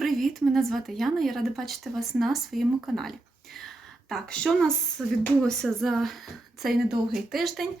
Привіт! Мене звати Яна, я рада бачити вас на своєму каналі. Так, що в нас відбулося за цей недовгий тиждень?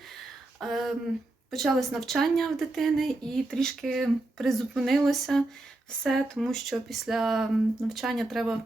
Ем, почалось навчання в дитини і трішки призупинилося все, тому що після навчання треба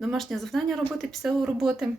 домашнє завдання робити після роботи.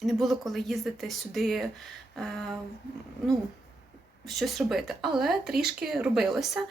І не було коли їздити сюди, е, ну, щось робити. Але трішки робилося.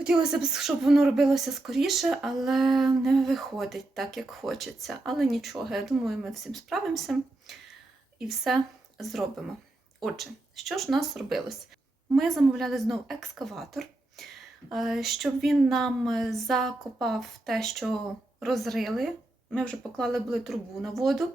Хотілося б, щоб воно робилося скоріше, але не виходить так, як хочеться. Але нічого, я думаю, ми всім справимося і все зробимо. Отже, що ж у нас робилось? Ми замовляли знову екскаватор, е, щоб він нам закопав те, що розрили. Ми вже поклали були трубу на воду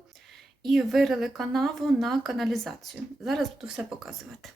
і вирили канаву на каналізацію. Зараз буду все показувати.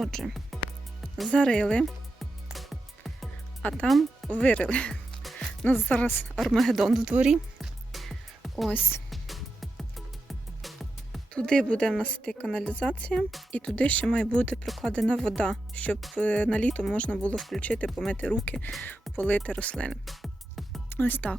Отже, зарили, а там вирили. У нас зараз Армагеддон в дворі. Ось. Туди буде в нас йти каналізація, і туди ще має бути прокладена вода, щоб е, на літо можна було включити, помити руки, полити рослини. Ось так.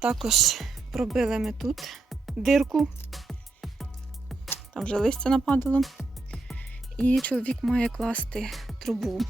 Також пробили ми тут дирку. Там вже листя нападало. І чоловік має класти трубу.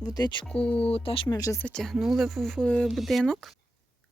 Водичку теж ми вже затягнули в будинок,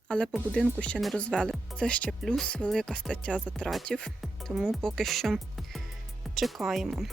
але по будинку ще не розвели. Це ще плюс велика стаття затратів, тому поки що чекаємо.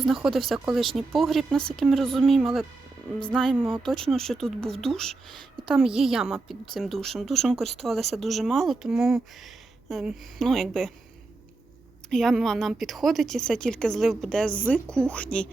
Тут знаходився колишній погріб, наскільки ми розуміємо, але знаємо точно, що тут був душ, і там є яма під цим душем. Душем користувалися дуже мало, тому ем, ну, якби, яма нам підходить, і це тільки злив буде з кухні,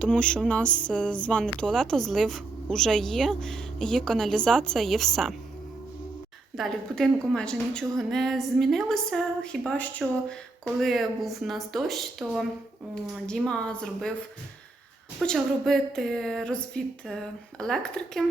тому що в нас е, з ванни туалету злив вже є, є каналізація, є все. Далі в будинку майже нічого не змінилося, хіба що коли був у нас дощ, то Діма зробив, почав робити розвід е, електрики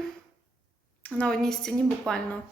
на одній стіні буквально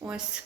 ось,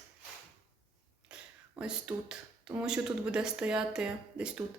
ось тут. Тому що тут буде стояти десь тут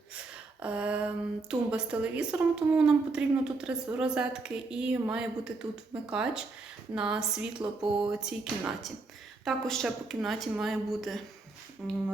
ем, тумба з телевізором, тому нам потрібно тут розетки, і має бути тут вмикач на світло по цій кімнаті. Також ще по кімнаті має бути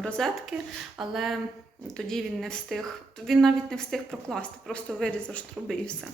розетки, але тоді він не встиг, він навіть не встиг прокласти, просто вирізав штруби і все.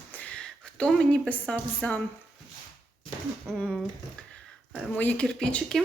Хто мені писав за е, мої кирпичики?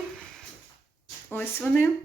Ось вони.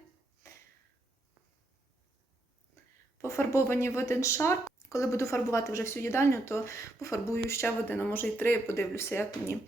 Пофарбовані в один шар. Коли буду фарбувати вже всю їдальню, то пофарбую ще в один, а може й три, подивлюся, як мені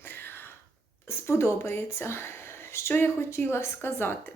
сподобається. Що я хотіла сказати?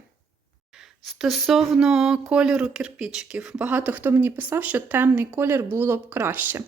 Стосовно кольору кирпичиків, багато хто мені писав, що темний колір було б краще.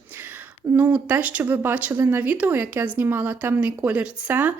Ну, те, що ви бачили на відео, як я знімала темний колір, це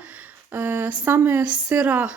е, саме сира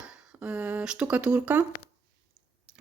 е, штукатурка.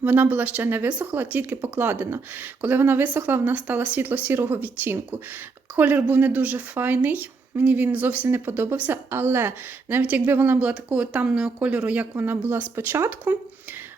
Вона була ще не висохла, тільки покладена. Коли вона висохла, вона стала світло-сірого відтінку. Колір був не дуже файний, мені він зовсім не подобався, але навіть якби вона була такого темного кольору, як вона була спочатку,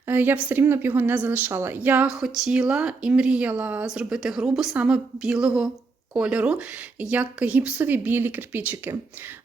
е, я все рівно б його не залишала. Я хотіла і мріяла зробити грубу саме білого кольору, як гіпсові білі кирпичики.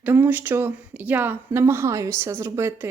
Тому що я намагаюся зробити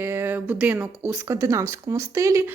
будинок у скандинавському стилі,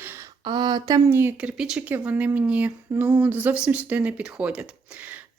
а темні кирпичики вони мені ну, зовсім сюди не підходять.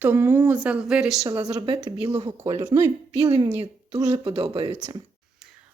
Тому вирішила зробити білого кольору. Ну і білий мені дуже подобаються.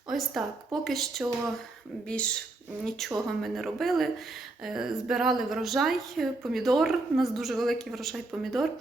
Ось так. Поки що більш нічого ми не робили. Е, Збирали врожай помідор. У нас дуже великий врожай помідор.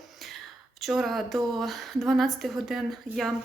Вчора до 12 годин я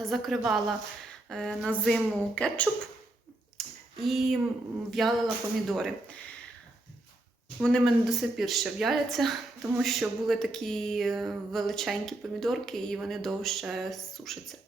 е, закривала е, на зиму кетчуп і в'ялила помідори. Вони мене до сих пір ще в'яляться, тому що були такі е, величенькі помідорки, і вони довше сушаться.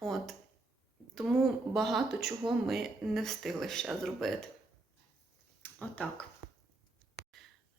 От. Тому багато чого ми не встигли ще зробити. Отак.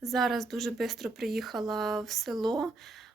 Зараз дуже швидко приїхала в село,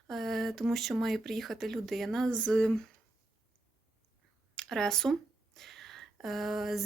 е, тому що має приїхати людина з ресу, е,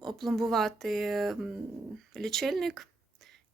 опломбувати лічильник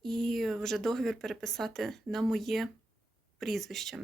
і вже договір переписати на моє прізвище.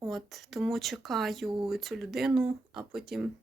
От, тому чекаю цю людину, а потім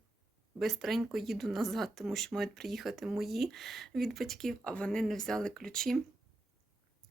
бистренько їду назад, тому що мають приїхати мої від батьків, а вони не взяли ключі.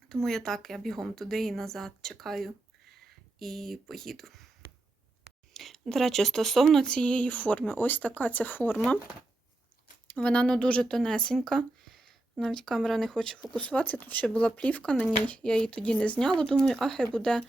Тому я так, я бігом туди і назад чекаю і поїду. До речі, стосовно цієї форми, ось така ця форма. Вона ну, дуже тонесенька. Навіть камера не хоче фокусуватися. Тут ще була плівка на ній. Я її тоді не зняла. Думаю, а буде.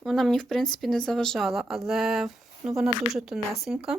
Вона мені, в принципі, не заважала, але ну, вона дуже тонесенька.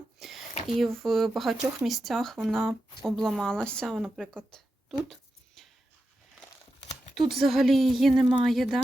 І в багатьох місцях вона обламалася. Наприклад, тут. Тут взагалі її немає, да?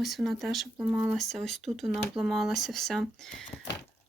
Ось вона теж обламалася. Ось тут вона обламалася вся.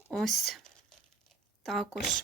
Ось також.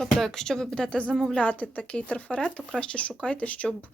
Тобто, якщо ви будете замовляти такий трафарет, то краще шукайте, щоб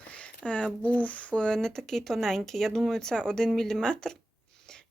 е, був е, не такий тоненький. Я думаю, це 1 мм.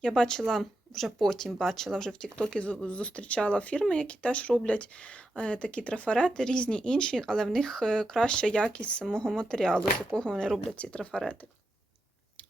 Я бачила, вже потім бачила, вже в Тіктокі зустрічала фірми, які теж роблять е, такі трафарети, різні інші, але в них краща якість самого матеріалу, з якого вони роблять ці трафарети.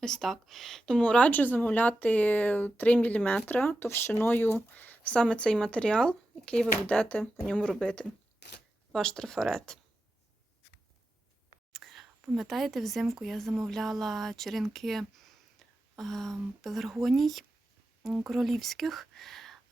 Ось так. Тому раджу замовляти 3 мм товщиною саме цей матеріал, який ви будете по ньому робити ваш трафарет. Пам'ятаєте, взимку я замовляла черенки е, пеларгоній королівських.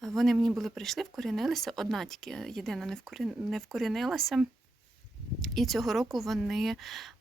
Вони мені були прийшли, вкорінилися. Одна тільки єдина не, вкорінилася. І цього року вони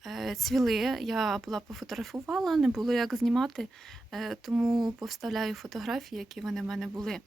е, цвіли. Я була пофотографувала, не було як знімати, е, тому повставляю фотографії, які вони в мене були.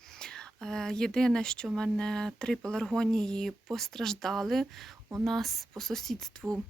Е, Єдине, що в мене три пеларгонії постраждали. У нас по сусідству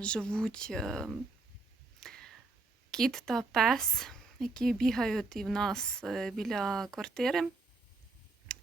живуть е, кіт та пес, які бігають і в нас е, біля квартири.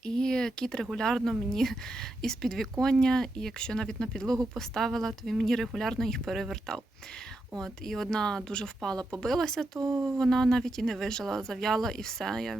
І кіт регулярно мені із підвіконня, і якщо навіть на підлогу поставила, то він мені регулярно їх перевертав. От, і одна дуже впала, побилася, то вона навіть і не вижила, зав'яла і все. Я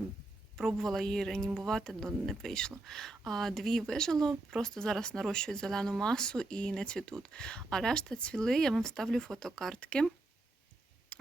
пробувала її реанімувати, але не вийшло. А дві вижило, просто зараз нарощують зелену масу і не цвітуть. А решта цвіли, я вам вставлю фотокартки.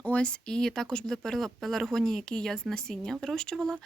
Ось, і також були пеларгонії, які я з насіння вирощувала,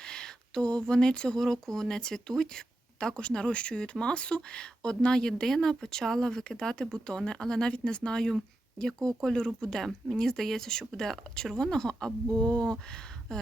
то вони цього року не цвітуть, також нарощують масу. Одна єдина почала викидати бутони, але навіть не знаю, якого кольору буде. Мені здається, що буде червоного або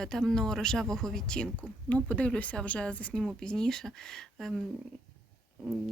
темно-рожевого відтінку. Ну, подивлюся, вже засніму пізніше, ем,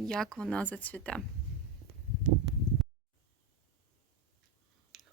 як вона зацвіте.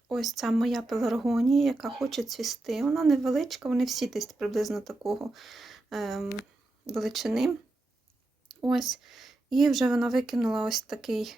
Ось ця моя пеларгонія, яка хоче цвісти. Вона невеличка, вони всі десь приблизно такого ем, величини. Ось. І вже вона викинула ось такий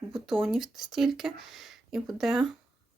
бутонів стільки, і буде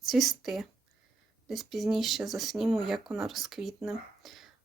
цвісти. Десь пізніше засніму, як вона розквітне.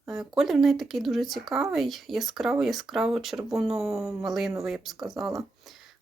Е, Колір в неї такий дуже цікавий, яскраво, яскраво червоно-малиновий, я б сказала.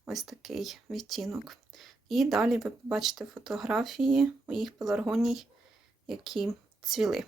Ось такий відтінок. І далі ви побачите фотографії моїх пеларгоній, які цвіли.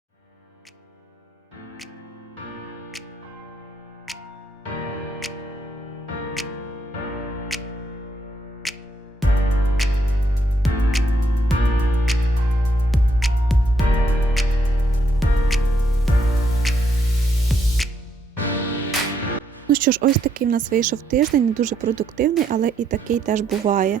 Ну що ж, ось такий в нас вийшов тиждень, дуже продуктивний, але і такий теж буває.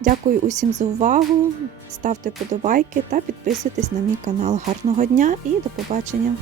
Дякую усім за увагу. Ставте подобайки та підписуйтесь на мій канал. Гарного дня і до побачення!